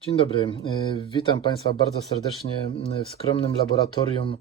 Dzień dobry. E, Witam Państwa bardzo serdecznie w skromnym laboratorium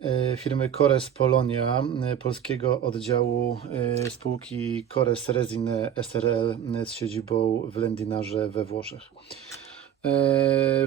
e, firmy Cores Polonia, e, polskiego oddziału spółki Cores Resine SRL z siedzibą w Lendinarze we Włoszech.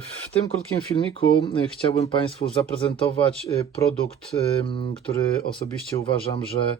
W tym krótkim filmiku chciałbym Państwu zaprezentować produkt, który osobiście uważam, że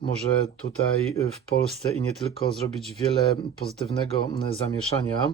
może tutaj w Polsce i nie tylko zrobić wiele pozytywnego m, zamieszania.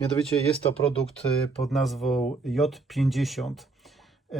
Mianowicie jest to produkt e, pod nazwą J50. E,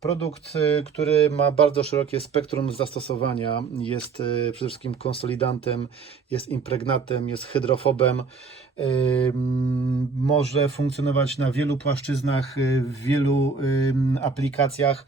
Produkt, który ma bardzo szerokie spektrum zastosowania. Jest przede wszystkim konsolidantem, jest impregnatem, jest hydrofobem. Może funkcjonować na wielu płaszczyznach, w wielu aplikacjach.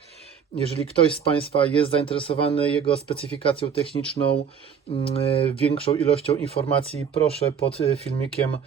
Jeżeli ktoś z Państwa jest zainteresowany jego specyfikacją techniczną, mm, e, większą ilością informacji, proszę pod e, filmikiem e,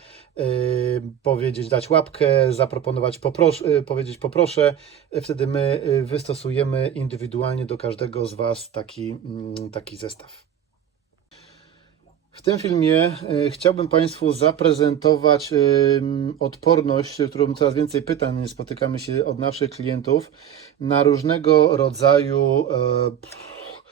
powiedzieć, dać łapkę, zaproponować popros- powiedzieć poproszę. Wtedy my wystosujemy indywidualnie do każdego z Was taki, mm, taki zestaw. W tym filmie e, chciałbym Państwu zaprezentować em, odporność, którą coraz więcej pytań spotykamy się od naszych klientów na różnego rodzaju e,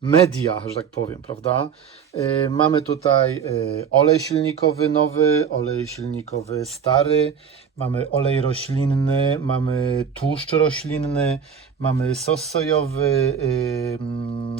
media, że tak powiem, prawda? E, Mamy tutaj e, olej silnikowy nowy, olej silnikowy stary, mamy olej roślinny, mamy tłuszcz roślinny, mamy sos sojowy, y,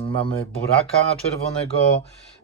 mamy buraka czerwonego,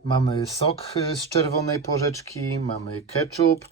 mamy sok z czerwonej porzeczki, mamy ketchup,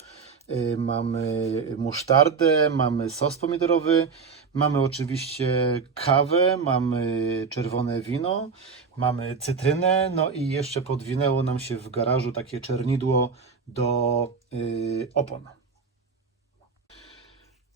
y, mamy musztardę, mamy sos pomidorowy, mamy oczywiście kawę, mamy czerwone wino, mamy cytrynę, no i jeszcze podwinęło nam się w garażu takie czernidło do y, opon.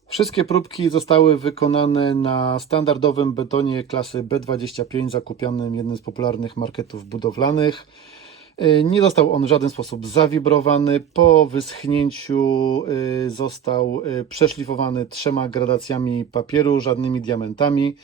Wszystkie próbki zostały wykonane na standardowym betonie klasy B25, zakupionym jednym z popularnych marketów budowlanych. Y, Nie został on w żaden sposób zawibrowany. Po wyschnięciu y, został y, przeszlifowany trzema gradacjami papieru, żadnymi diamentami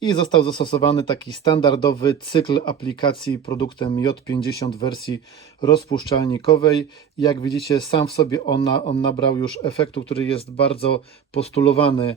i został zastosowany taki standardowy cykl aplikacji produktem J50 w wersji rozpuszczalnikowej. Jak widzicie, sam w sobie on, on nabrał już efektu, który jest bardzo postulowany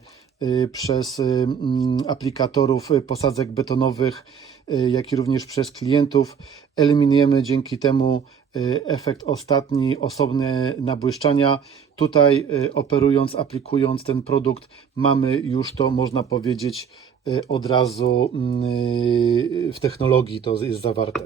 przez y, mm, aplikatorów y, posadzek betonowych, y, jak i również przez klientów. Eliminujemy dzięki temu y, efekt ostatni, osobne nabłyszczania. Tutaj y, operując, aplikując ten produkt, mamy już to, można powiedzieć, y, od razu y, w technologii to jest zawarte.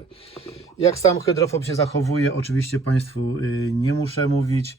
Jak sam hydrofob się zachowuje, oczywiście Państwu y, nie muszę mówić.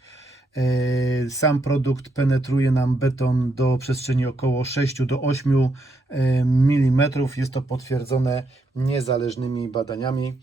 E, Sam produkt penetruje nam beton do przestrzeni około 6 do 8 mm. Jest to potwierdzone niezależnymi badaniami.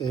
E,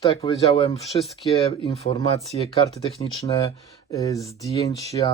Tak jak powiedziałem, wszystkie informacje, karty techniczne, e, zdjęcia,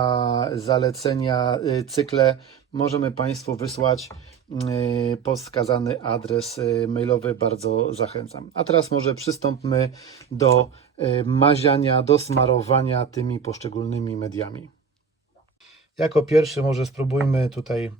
zalecenia, e, cykle możemy Państwu wysłać e, pod wskazany adres e, mailowy. Bardzo zachęcam. A teraz może przystąpmy do e, maziania, do smarowania tymi poszczególnymi mediami. Jako pierwszy może spróbujmy tutaj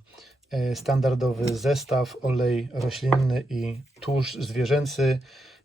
standardowy zestaw olej roślinny i tłuszcz zwierzęcy.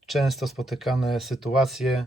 Często spotykane sytuacje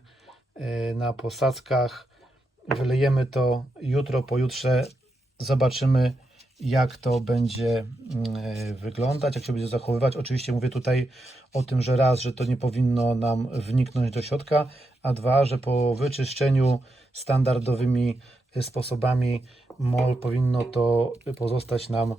na posadzkach. Wylejemy to jutro, pojutrze. Zobaczymy, jak to będzie mm, e, wyglądać, jak się będzie zachowywać. Oczywiście mówię tutaj o tym, że raz, że to nie powinno nam wniknąć do środka, a dwa, że po wyczyszczeniu standardowymi e, sposobami mo, powinno to pozostać nam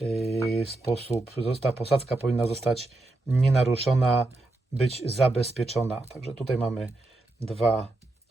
e, sposób, ta posadzka powinna zostać nienaruszona, być zabezpieczona. Także tutaj mamy dwa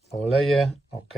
oleje, ok.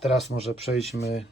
Teraz może przejdźmy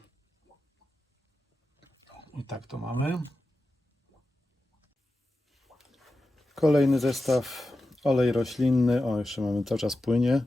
i tak to mamy. Kolejny zestaw olej roślinny, o jeszcze mamy cały czas płynie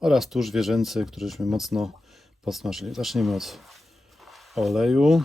oraz tłuszcz zwierzęcy, któryśmy mocno posmażyli. Zaczniemy od oleju.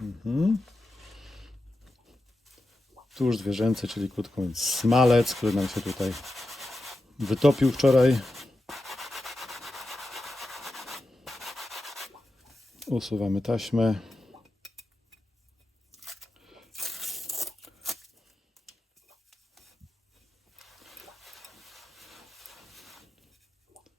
Mhm. Tłuszcz zwierzęcy, czyli krótko mówiąc smalec, który nam się tutaj wytopił wczoraj. Usuwamy taśmę.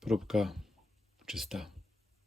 Próbka czysta.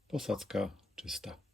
Posadzka czysta.